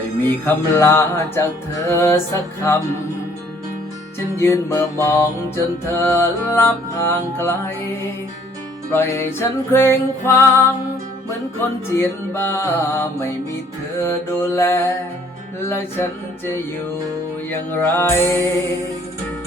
ไม่มีคำลาจากเธอสักคำ ฉันยืนเมื่อมองจนเธอลับห่างไกล ปล่อยให้ฉันเคว้งคว้าง เหมือนคนเจียนบ้า ไม่มีเธอดูแล แล้วฉันจะอยู่อย่างไร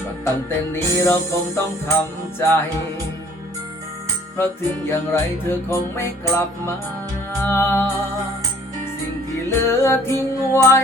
ก็ตั้งแต่นี้เราคงต้องทำใจ เพราะถึงอย่างไรเธอคงไม่กลับมา สิ่งที่เหลือทิ้งไว้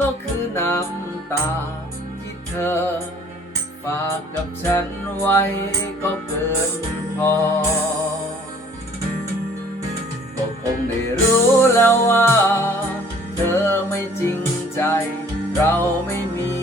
ก็คือน้ำตาที่เธอ ฝากกับฉันไว้ก็เกินพอ ก็คงได้รู้แล้วว่า เธอไม่จริงใจ เราไม่มี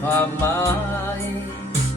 ความหมาย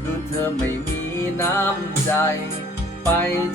ดูเธอไม่มีน้ำใจ ไป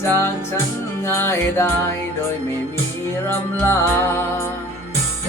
จากฉันง่ายได้โดยไม่มีรำลา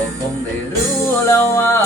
ก็คงได้รู้แล้วว่า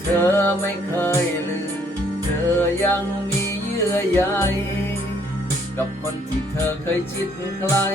เธอไม่เคยลืม เธอยังมีเยื่อใยกับคนที่เธอเคยชิดใกล้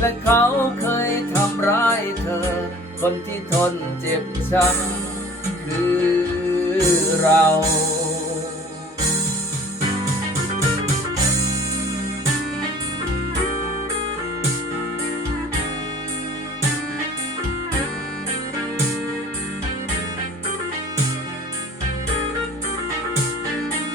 และเขาเคยทำร้ายเธอ คนที่ทนเจ็บช้ำคือเรา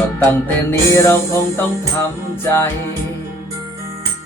ก็ตั้งแต่นี้เราคงต้องทำใจ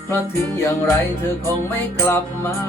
เพราะถึงอย่างไรเธอคงไม่กลับมา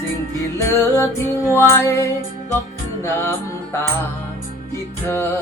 สิ่งที่เหลือทิ้งไว้ ก็คือน้ำตา ที่เธอ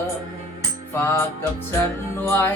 ฝากกับฉันไว้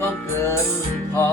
ก็เกินพอ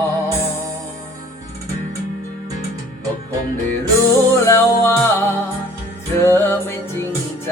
ก็คงได้รู้แล้วว่า เธอไม่จริงใจ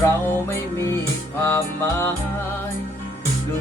เราไม่มีความหมาย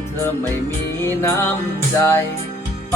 เธอไม่มีน้ำใจ ไป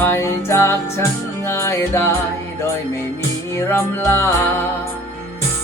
จากฉันง่ายได้ โดยไม่มีรำลา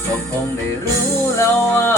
ก็คงได้รู้แล้วว่า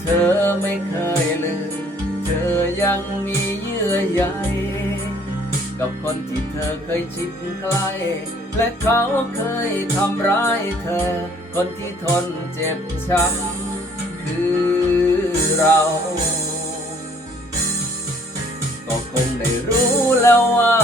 เธอไม่เคยลืม เธอยังมีเยื่อใยกับคนที่เธอเคยชิดใกล้ และเขาเคยทำร้ายเธอ คนที่ทนเจ็บช้ำคือเรา ก็คงได้รู้แล้วว่า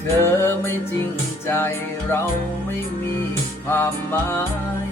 เธอไม่จริงใจเราไม่มีความหมาย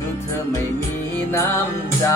ดูเธอไม่มีน้ำใจ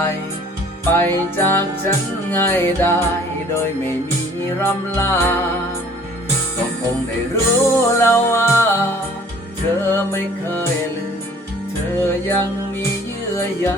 ไปจากฉันง่ายได้ โดยไม่มีรำลา ก็คงได้รู้แล้วว่า เธอไม่เคยลืม เธอยังมีเยื่อใย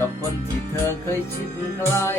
กับคนที่เธอเคยชิดใกล้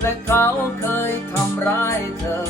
และเขาเคยทำร้ายเธอ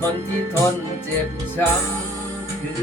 คนที่ทนเจ็บช้ำคื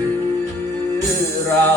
อเรา